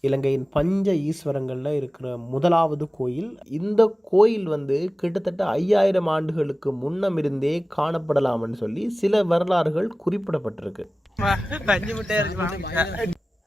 இலங்கையின் பஞ்ச ஈஸ்வரங்களில் இருக்கிற முதலாவது கோயில். இந்த கோயில் வந்து கிட்டத்தட்ட ஐயாயிரம் ஆண்டுகளுக்கு முன்னம் இருந்தே காணப்படலாம்னு சொல்லி சில வரலாறுகள் குறிப்பிடப்பட்டிருக்கு.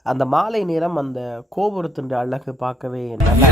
அந்த மாலை நேரம் அந்த கோபுரத்தின் அழகு பார்க்கவே நல்லா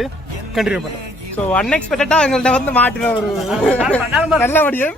நீந்திட்டு கண்டினியூ பண்ணோம் ஸோ அன்எக்ஸ்பெக்டடாக எங்கள்கிட்ட வந்து மாட்டின ஒரு நல்லபடியா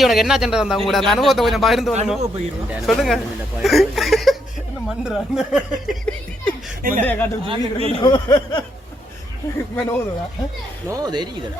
உனக்கு என்ன சென்றது அந்த உங்களோட அந்த அனுபவத்தை கொஞ்சம் பகிர்ந்து வரணும் சொல்லுங்க. என்ன நோதுவா நோ தெரியுது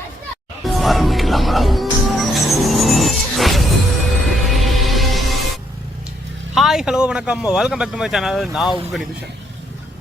ஹாய் ஹலோ வணக்கம். Welcome back to my channel நான் உங்கள் நிதிஷன்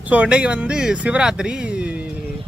ஸோ இன்றைக்கி வந்து சிவராத்திரி.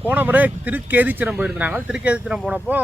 போன முறை திருக்கேதிச்சிரம் போயிருந்தாங்க. திருக்கேதிச்சிரம் போனப்போ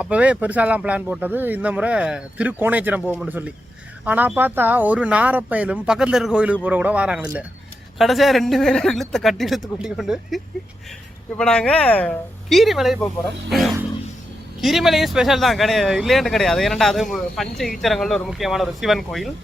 அப்போவே பெருசாலாம் பிளான் போட்டது இந்த முறை திருக்கோணேச்சிரம் போகும்னு சொல்லி. ஆனால் பார்த்தா ஒரு நாரப்பயிலும் பக்கத்தில் இருக்க கோயிலுக்கு போகிற கூட வராங்க இல்லை. கடைசியாக ரெண்டு பேரும் இழுத்த கட்டி இழுத்து கூட்டி கொண்டு இப்போ நாங்கள் கீரிமலை போக போகிறோம் கிரிமலையும் ஸ்பெஷல் தான். கிடையாது இல்லைன்னு கிடையாது. ஏன்னா அது பஞ்ச ஈச்சரங்கள்ல ஒரு முக்கியமான ஒரு சிவன் கோயில்.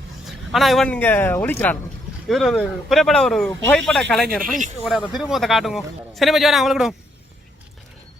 ஆனால் இவன் இங்கே ஒழிக்கிறான். இவர் ஒரு புறப்பட ஒரு புகைப்பட கலைஞர். ப்ளீஸ் ஒரு திருமுகத்தை காட்டுங்க. சினிமா ஜோனா அவங்களுக்கு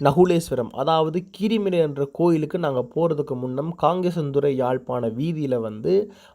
நகுலேஸ்வரம் அதாவது கிரிமிரை என்ற கோயிலுக்கு நாங்கள் போகிறதுக்கு முன்னம் காங்கேசந்துறை யாழ்ப்பாண வீதியில் வந்து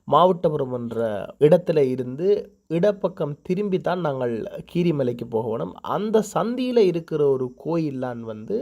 மாவட்டபுரம் என்ற இடத்துல இருந்து இடப்பக்கம் திரும்பித்தான் நாங்கள் கீரிமலைக்கு போகணும் அந்த சந்தியில் இருக்கிற ஒரு கோயில்லான் வந்து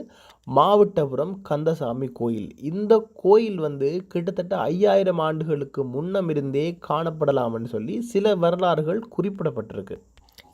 மாவட்டபுரம் கந்தசாமி கோயில். இந்த கோயில் வந்து கிட்டத்தட்ட ஐயாயிரம் ஆண்டுகளுக்கு முன்னம் இருந்தே காணப்படலாம்னு சொல்லி சில வரலாறுகள் குறிப்பிடப்பட்டிருக்கு.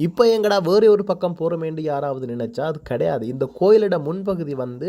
இப்போ எங்கடா வேறு ஒரு பக்கம் போகிறோமேண்டு யாராவது நினச்சா அது கிடையாது. இந்த கோயிலோட முன்பகுதி வந்து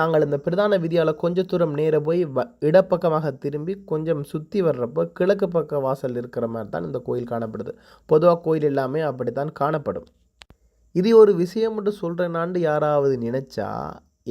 நாங்கள் இந்த பிரதான விதியால் கொஞ்ச தூரம் நேர போய் வ இடப்பக்கமாக திரும்பி கொஞ்சம் சுற்றி வர்றப்போ கிழக்கு பக்க வாசல் இருக்கிற மாதிரி தான் இந்த கோயில் காணப்படுது. பொதுவாக கோயில் எல்லாமே அப்படித்தான் காணப்படும். இது ஒரு விஷயம் மட்டும் சொல்கிறேனாண்டு யாராவது நினச்சா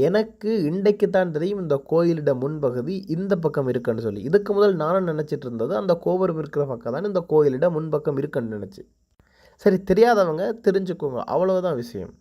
எனக்கு இன்றைக்கு தான் தெரியும் இந்த கோயிலிட முன்பகுதி இந்த பக்கம் இருக்குன்னு சொல்லி. இதுக்கு முதல் நானும் நினச்சிட்டு இருந்தது அந்த கோபுரம் இருக்கிற பக்கம் தான் இந்த கோயிலிட முன்பக்கம் இருக்குன்னு நினச்சி. சரி தெரியாதவங்க தெரிஞ்சுக்கோங்க. அவ்வளவுதான் விஷயம்.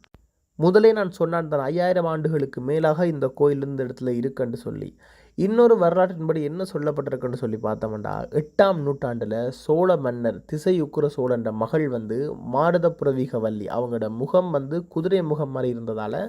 முதலே நான் சொன்னான் தான் ஐயாயிரம் ஆண்டுகளுக்கு மேலாக இந்த கோயில் இந்த இடத்துல இருக்குன்னு சொல்லி. இன்னொரு வரலாற்றின்படி என்ன சொல்லப்பட்டிருக்குன்னு சொல்லி பார்த்தோம்டா எட்டாம் நூற்றாண்டில் சோழ மன்னர் திசையுக்குர சோழன்ற மகள் வந்து மாரதபுரவிகவல்லி அவங்களோட முகம் வந்து குதிரை முகம் மாதிரி இருந்ததால்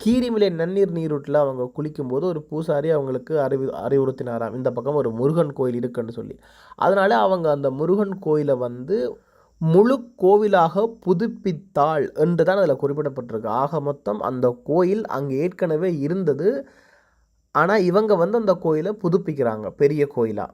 கீரிமலை நன்னீர் நீரூட்டில் அவங்க குளிக்கும்போது ஒரு பூசாரி அவங்களுக்கு அறிவு அறிவுறுத்தினாராம். இந்த பக்கம் ஒரு முருகன் கோயில் இருக்குன்னு சொல்லி. அதனால் அவங்க அந்த முருகன் கோயிலை வந்து முழு கோவிலாக புதுப்பித்தாள் என்று தான் அதில் குறிப்பிடப்பட்டிருக்கு. ஆக மொத்தம் அந்த கோயில் அங்கே ஏற்கனவே இருந்தது. ஆனால் இவங்க வந்து அந்த கோயிலை புதுப்பிக்கிறாங்க பெரிய கோயிலாக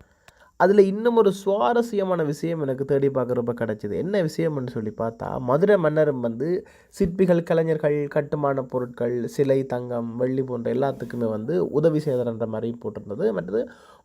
அதில் இன்னும் ஒரு சுவாரஸ்யமான விஷயம் எனக்கு தேடி பார்க்குறப்ப கிடச்சிது. என்ன விஷயம்னு சொல்லி பார்த்தா மதுரை மன்னரும் வந்து சிற்பிகள் கலைஞர்கள் கட்டுமான பொருட்கள் சிலை தங்கம் வெள்ளி போன்ற எல்லாத்துக்குமே வந்து உதவி செய்தன்ற மாதிரி போட்டிருந்தது. மற்றது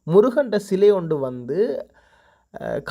முருகன்ற சிலை ஒன்று வந்து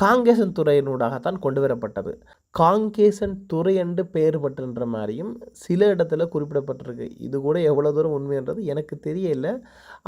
காங்கேசன் துறையினூடாகத்தான் கொண்டு வரப்பட்டது காங்கேசன் துறை என்று பெயர் பட்டுன்ற மாதிரியும் சில இடத்துல குறிப்பிடப்பட்டிருக்கு. இது கூட எவ்வளோ தூரம் உண்மைன்றது எனக்கு தெரியல.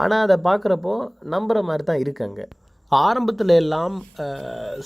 ஆனால் அதை பார்க்குறப்போ நம்புகிற மாதிரி தான் இருக்காங்க ஆரம்பத்தில் எல்லாம்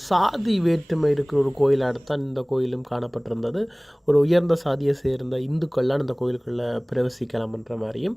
சாதி வேற்றுமை இருக்கிற ஒரு கோயிலாக தான் இந்த கோயிலும் காணப்பட்டிருந்தது. ஒரு உயர்ந்த சாதியை சேர்ந்த இந்துக்கள்லாம் இந்த கோயிலுக்குள்ளே பிரவேசிக்கலாம்ன்ற மாதிரியும்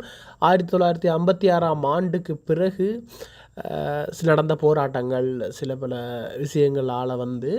ஆயிரத்தி தொள்ளாயிரத்தி ஐம்பத்தி ஆறாம் ஆண்டுக்கு பிறகு நடந்த போராட்டங்கள் சில பல விஷயங்களால் வந்து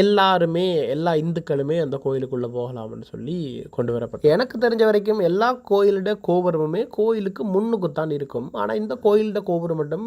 எல்லாருமே எல்லா இந்துக்களுமே அந்த கோயிலுக்குள்ளே போகலாம்னு சொல்லி கொண்டு வரப்பட்டு எனக்கு தெரிஞ்ச வரைக்கும் எல்லா கோயிலோட கோபுரமுமே கோயிலுக்கு முன்னுக்குத்தான் இருக்கும். ஆனால் இந்த கோயிலோட கோபுரம் மட்டும்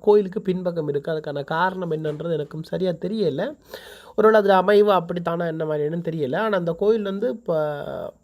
கோயிலுக்கு பின்பக்கம் இருக்குது அதுக்கான காரணம் என்னன்றது எனக்கும் சரியாக தெரியலை. ஒருவேளை அது அமைவு அப்படித்தானா என்ன மாதிரின்னு தெரியல. ஆனால் அந்த கோயில் வந்து இப்போ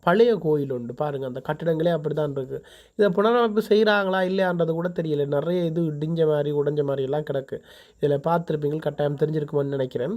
பழைய கோயில் உண்டு. பாருங்கள் அந்த கட்டிடங்களே அப்படி தான் இருக்குது இதை புனரமைப்பு செய்கிறாங்களா இல்லையான்றது கூட தெரியல. நிறைய இது இடிஞ்ச மாதிரி உடைஞ்ச மாதிரி எல்லாம் கிடக்கு. இதில் பார்த்துருப்பீங்க கட்டாயம் தெரிஞ்சிருக்குமான்னு நினைக்கிறேன்.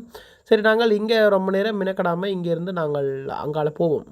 சரி நாங்கள் இங்கே ரொம்ப நேரம் மினக்கடாமல் இங்கேருந்து நாங்கள் அங்கால போவோம்.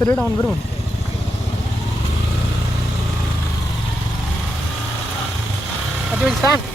சரிடா அவன் வருவான் ஸ்டாண்ட்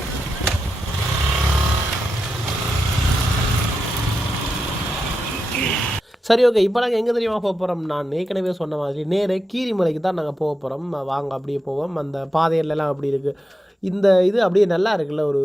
சரி ஓகே இப்போ நாங்கள் எங்கே தெரியுமா போக போகிறோம் நான் ஏற்கனவே சொன்ன மாதிரி நேரே கீரிமலைக்கு தான் நாங்கள் போக போகிறோம் வாங்க அப்படியே போவோம். அந்த பாதையிலலாம் அப்படி இருக்குது இந்த இது அப்படியே நல்லா இருக்குல்ல ஒரு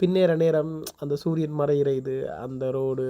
பின்னேற நேரம் அந்த சூரியன் மறையிற இது அந்த ரோடு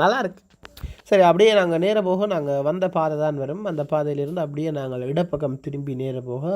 நல்லா இருக்கு. சரி அப்படியே நாங்கள் நேர போக நாங்கள் வந்த பாதை தான் வரும். அந்த பாதையிலிருந்து அப்படியே நாங்கள் இடப்பக்கம் திரும்பி நேர போக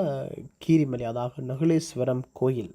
கீரிமலை அதாவது நகுலேஸ்வரம் கோயில்.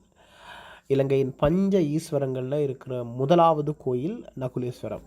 இலங்கையின் பஞ்ச ஈஸ்வரங்களில் இருக்கிற முதலாவது கோயில் நகுலேஸ்வரம்.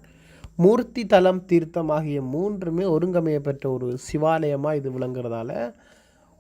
மூர்த்தி தலம் தீர்த்தம் ஆகிய மூன்றுமே ஒருங்கமைய பெற்ற ஒரு சிவாலயமாக இது விளங்குறதால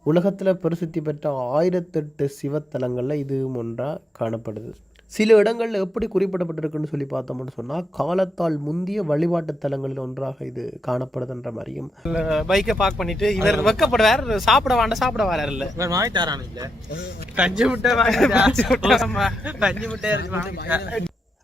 உலகத்தில் பிரசித்தி பெற்ற ஆயிரத்தெட்டு சிவத்தலங்களில் இதுவும் ஒன்றாக காணப்படுது. சில இடங்களில் எப்படி குறிப்பிடப்பட்டிருக்குன்னு சொல்லி பார்த்தோம்னு சொன்னால் காலத்தால் முந்திய வழிபாட்டு தலங்களில் ஒன்றாக இது காணப்படுதுன்ற மாதிரியும். பைக்கை பார்க் பண்ணிட்டு இவர் வெக்கப்படுவார் சாப்பிட வேண்டாம் சாப்பிட வராரு இல்ல. இவர் வாங்கி தரானு இல்ல. பஞ்சு முட்டை வாங்கி முட்டை.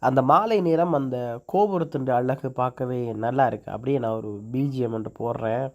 அந்த மாலை நேரம் அந்த கோபுரத்தின் அழகு பார்க்கவே நல்லா இருக்கு. அப்படியே நான் ஒரு பிஜிஎம் ஒன்று போடுறேன்.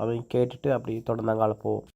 அதையும் கேட்டுட்டு அப்படி தொடர்ந்தாங்கால போவோம்.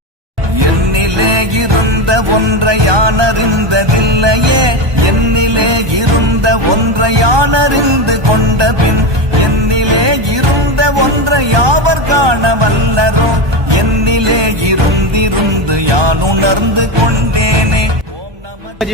என்னிலே இருந்த ஒன்றை யான் அறிந்ததில்லையே என்னிலே இருந்த ஒன்றை யான் அறிந்து கொண்ட பின் என்னிலே இருந்த ஒன்றை யாவர் காண வல்லரோ என்னிலே இருந்திருந்து யான் உணர்ந்து கொண்டேனே.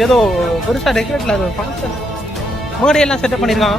ஏதோ பெருசா டெக்கரேட்ல அது ஃபங்க்ஷன் மேடை எல்லாம் செட்டப் பண்ணிருக்காங்க.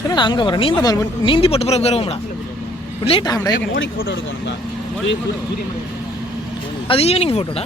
சரிடா அங்க வர? நீந்த மாதிரி நீந்தி போட்டு போற தருவோம்டா லேட் ஆகும்டா மோடிக்கு போட்டோ எடுக்கணும்பா. அது ஈவினிங் போட்டோடா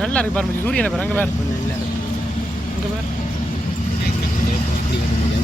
நல்லா இருக்கு பாருங்க சூரியனை பாரு அங்க பாரு. அங்க பாரு.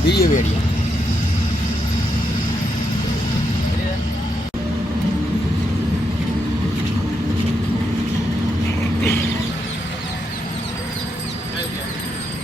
வீடியோ வேடியா?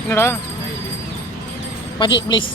என்னடா மதி ப்ளீஸ்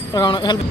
ஹெல்ப்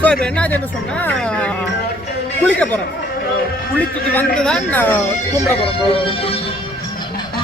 ஸோ இப்போ என்ன ஆச்சுன்னு சொன்னால் குளிக்க போகிறேன் குளிச்சுட்டு வந்து தான் நான் கும்பிட போகிறேன்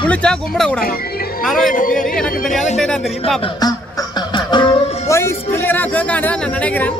குளிச்சா கும்பிடக்கூடாதாம் நாராயண பேர்? எனக்கு தெரியாத தான் தெரியும். பாப்போம். போய் கிளியராக கேட்கான்னு தான் நான் நினைக்கிறேன்.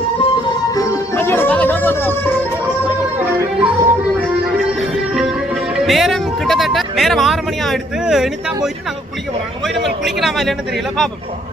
நேரம் கிட்டத்தட்ட நேரம் ஆறு மணி ஆயிடுத்து இனித்தான் போயிட்டு நாங்கள் குளிக்க போகிறோம் அங்கே போய் நம்ம குளிக்கலாமா இல்லைன்னு தெரியல. பார்ப்போம்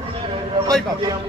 போய் பார்ப்போம்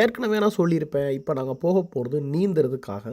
ஏற்கனவே நான் சொல்லியிருப்பேன் இப்போ நாங்கள் போக போகிறது நீந்துறதுக்காக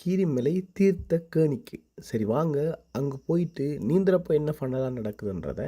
கீரிமலை தீர்த்த கேணிக்கு. சரி வாங்க. அங்கே போயிட்டு நீந்துறப்போ என்ன பண்ணலாம் நடக்குதுன்றத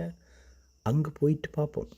அங்கே போயிட்டு பார்ப்போம்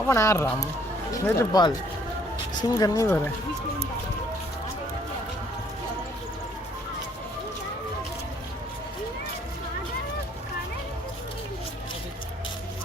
அவன் ஆடுறான் பால். சிங்கர் நீ வர.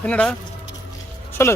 என்னடா? சொல்லு.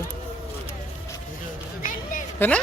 என்ன?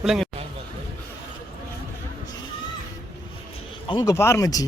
பிள்ளைங்க அங்க பாரு மச்சி.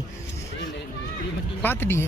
பாத்துட்டீங்க.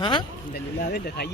ஆ?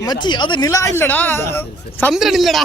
மச்சி அது நிலா இல்லடா. சந்திரன் இல்லடா.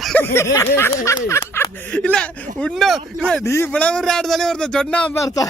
இல்ல உன்ன இல்ல நீ விளம்பரம் ஆடுதாலே ஒருத்தர் சொன்னா பார்த்தா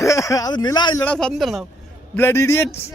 அது நிலா இல்லடா சந்திரனா. பிளட் இடியட்ஸ்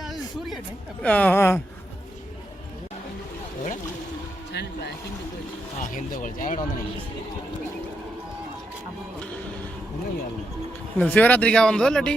இந்த சிவராத்திரிக்கா வந்ததோ இல்லாட்டி?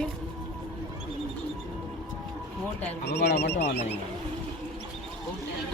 மட்டும் வந்தீங்க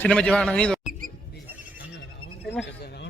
சின்ன மச்சி வாங்க நீ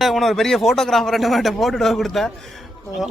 உன ஒரு பெரிய போட்டோகிராஃபர் ரெண்டு போட்டோ கொடுத்தேன்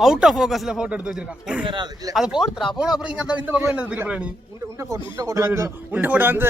அவுட் ஆஃப் ஃபோக்கஸ்ல போட்டோ எடுத்து வச்சிருக்கான். அது போடுறா போன அப்புறம் இங்க அந்த இந்த பக்கம் என்ன இருக்கு நீ? உண்ட உண்ட உண்ட போட்டோ வந்து உண்ட போட்டோ வந்து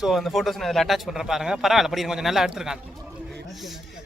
சோ அந்த போட்டோஸ் நான் அட்டாச் பண்றேன் பாருங்க. பரவாயில்ல படி கொஞ்சம் நல்லா எடுத்திருக்காங்க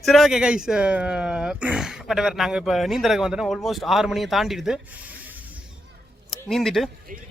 சரி ஓகே கைஸ் பட் நாங்கள் இப்போ நீந்தறதுக்கு வந்துட்டோம் ஆல்மோஸ்ட் ஆறு மணியை தாண்டிடுது. நீந்திட்டு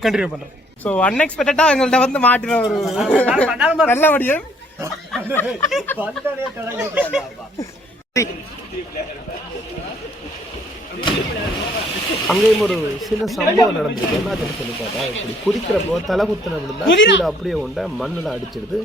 கண்டினியூ பண்ணுறோம் ஸோ அன்எக்ஸ்பெக்டடாக எங்கள்கிட்ட வந்து மாட்டின ஒரு நல்லபடியும் அங்கேயும் ஒரு சின்ன சம்பவம் நடந்திருக்கு என்னாச்சுன்னு சொல்லி பார்த்தா இப்படி குதிக்கிறப்போ தலை குத்தனை விழுந்தா கீழே அப்படியே உண்ட மண்ணில் அடிச்சிடுது.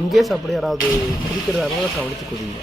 இன்கேஸ் அப்படியே யாராவது குதிக்கிறதா இருந்தால் கவனிச்சு குதிங்க.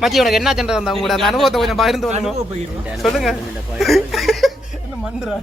மச்சி உனக்கு என்ன சண்டை வந்தா உங்களோட அந்த அனுபவத்தை கொஞ்சம் பகிர்ந்து வரணும் சொல்லுங்க. என்ன மண்டுறா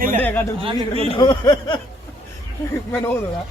இல்லையா காட்டு நோதுடா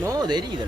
நோ தெரியுது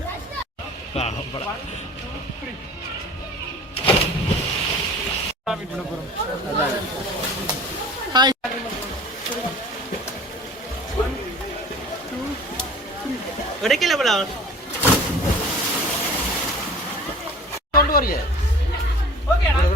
கிடைக்கல படா கொண்டு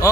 ஓ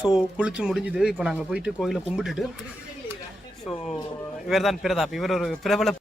ஸோ குளிச்சு முடிஞ்சுது. இப்போ நாங்கள் போயிட்டு கோயிலை கும்பிட்டுட்டு ஸோ இவர் தான் பிரதாப். இவர் ஒரு பிரபல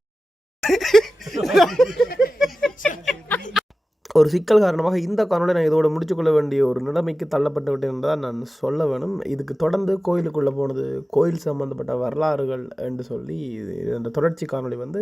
ஒரு சிக்கல் காரணமாக இந்த காணொலி நான் இதோட முடிச்சுக்கொள்ள வேண்டிய ஒரு நிலைமைக்கு தள்ளப்பட்டு விட்டேன் நான் சொல்ல வேணும். இதுக்கு தொடர்ந்து கோயிலுக்குள்ளே போனது கோயில் சம்பந்தப்பட்ட வரலாறுகள் என்று சொல்லி இந்த தொடர்ச்சி காணொளி வந்து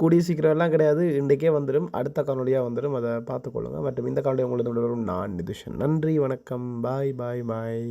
கூடிய சீக்கிரம் எல்லாம் கிடையாது. இன்றைக்கே வந்துடும் அடுத்த காணொலியாக வந்துடும் அதை பார்த்துக்கொள்ளுங்க. மற்றும் இந்த காணொலி உங்களுக்கு நான் நிதிஷன் நன்றி வணக்கம். பாய் பாய் பாய்.